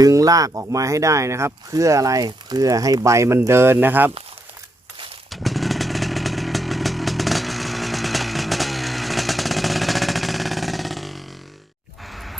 ดึงรากออกมาให้ได้นะครับ เพื่ออะไรเพื่อให้ใบมันเดินนะครับ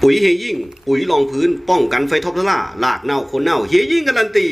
ปุ๋ยเฮยิ่ง ปุ๋ยรองพื้น ป้องกันไฟท็อปทล่าลากเน่าคนเน่า เฮยิ่งการันตี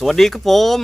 สวัสดีครับผม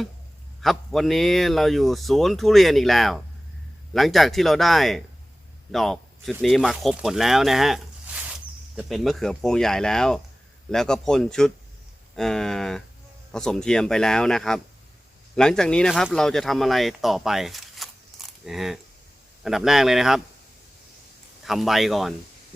ครับวันนี้เราอยู่สวนทุเรียนอีกแล้ว หลังจากที่เราได้ดอกชุดนี้มาครบหมดแล้วนะฮะจะเป็นมะเขือพวงใหญ่แล้ว แล้วก็พ่นชุดผสมเทียมไปแล้วนะครับ หลังจากนี้นะครับเราจะทำอะไรต่อไปนะฮะอันดับแรกเลยนะครับทำใบก่อน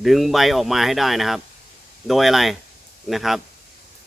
ดึงใบออกมาให้ได้นะครับ โดยอะไรนะครับ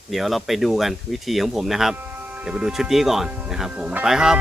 เดี๋ยวเราไปดูกันวิธีของผมนะครับ เดี๋ยวไปดูชุดนี้ก่อนนะครับผมไปครับ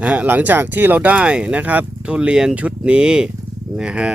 นะฮะหลังจากที่เราได้นะครับ ทุเรียนชุดนี้นะฮะ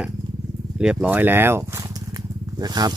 เรียบร้อยแล้วนะครับ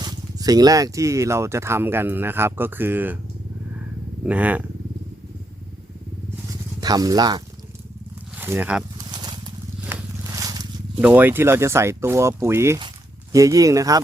สิ่งแรกที่เราจะทำกันนะครับก็คือนะฮะทำรากนี่นะครับ โดยที่เราจะใส่ตัวปุ๋ยเฮียยิ่งนะครับ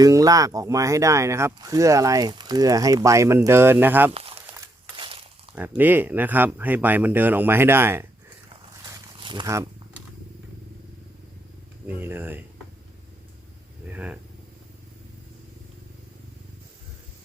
ดึงรากออกมาให้ได้นะครับ เพื่ออะไรเพื่อให้ใบมันเดินนะครับ แบบนี้นะครับให้ใบมันเดินออกมาให้ได้นะครับ นี่เลยนะฮะ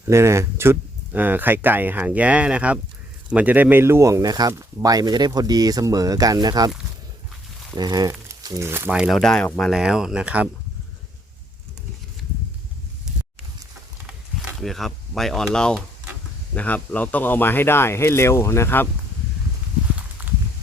เนี่ยนะชุดไข่ไก่หางแย้นะครับ มันจะได้ไม่ร่วงนะครับ ใบมันจะได้พอดีเสมอกันนะครับนะฮะนี่ใบเราได้ออกมาแล้วนะครับ นี่ครับใบอ่อนเรานะครับ เราต้องเอามาให้ได้ให้เร็วนะครับ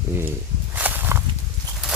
นี่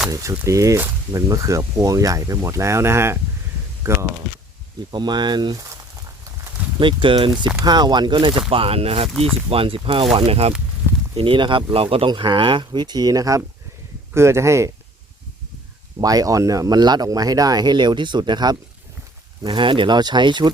ในชุดนี้มันมะเขือพวงใหญ่ไปหมดแล้วนะฮะก็อีกประมาณไม่เกิน 15 วันก็น่าจะบานนะครับ 20 วัน 15 วันนะครับ ทีนี้นะครับเราก็ต้องหาวิธีนะครับ เพื่อจะให้ใบอ่อนเนี่ยมันรัดออกมาให้ได้ให้เร็วที่สุดนะครับนะฮะเดี๋ยวเราใช้ชุด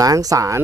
ล้างสาร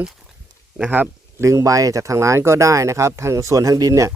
นะครับ ดึงใบจากทางร้านก็ได้นะครับ ทางส่วนทางดินเนี่ย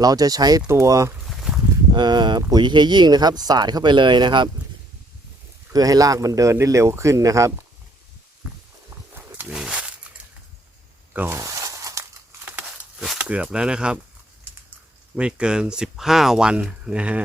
เราจะใช้ตัวปุ๋ยเฮยิ่งนะครับ สาดเข้าไปเลยนะครับ เพื่อให้รากมันเดินได้เร็วขึ้นนะครับนี่ก็เกือบเกือบแล้วนะครับ ไม่เกิน 15 วันนะฮะ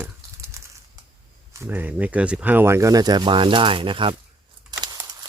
ไม่ไม่เกิน 15 วันก็น่าจะบานได้นะครับ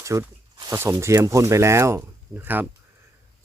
ชุด สมเทียมพ่นไปแล้วนะครับ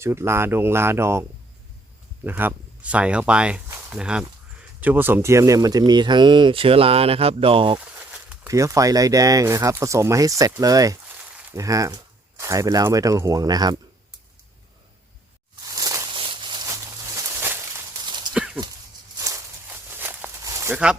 ชุดลาดงลาดอกนะครับ ใส่เข้าไปนะครับ ชุดผสมเทียมเนี่ยมันจะมีทั้งเชื้อรานะครับ ดอกเพลี้ยไฟลายแดงนะครับ ผสมมาให้เสร็จเลยนะฮะใช้ไปแล้วไม่ต้องห่วงนะครับนะครับ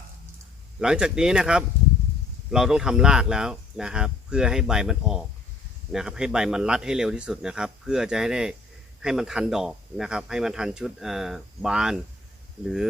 หลังจากนี้นะครับ เราต้องทำรากแล้วนะครับ เพื่อให้ใบมันออก นะครับ ให้ใบมันรัดให้เร็วที่สุดนะครับ เพื่อจะให้ได้ให้มันทันดอกนะครับ ให้มันทันชุดบาน หรือ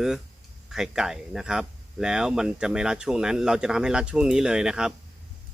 ไข่ไก่นะครับ แล้วมันจะไม่รัดช่วงนั้น เราจะทำให้รัดช่วงนี้เลยนะครับ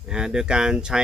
นะฮะโดยการใช้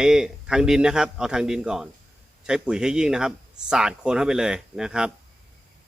ทางดินนะครับ เอาทางดินก่อน ใช้ปุ๋ยให้ยิ่งนะครับสาดโคนเข้าไปเลยนะครับ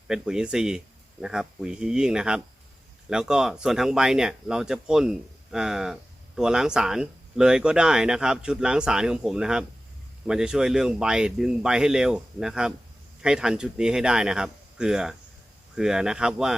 เป็นปุ๋ยอินทรีย์นะครับ ปุ๋ยให้ยิ่งนะครับ แล้วก็ส่วนทางใบเนี่ยเราจะพ่นตัวล้างสารเลยก็ได้นะครับ ชุดล้างสารของผมนะครับ มันจะช่วยเรื่องใบดึงใบให้เร็วนะครับ ให้ทันชุดนี้ให้ได้นะครับ เผื่อเผื่อนะครับว่า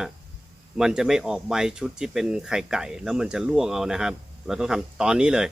มันจะไม่ออกใบชุดที่เป็นไข่ไก่ แล้วมันจะร่วงเอานะครับ เราต้องทำตอนนี้เลย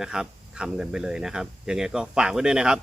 นะครับทำกันไปเลยนะครับยังไงก็ฝากไว้ด้วยนะครับ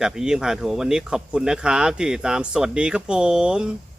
กับพี่ยิ่งพาทัวร์วันนี้ขอบคุณนะครับ ที่ติดตามสวัสดีครับผม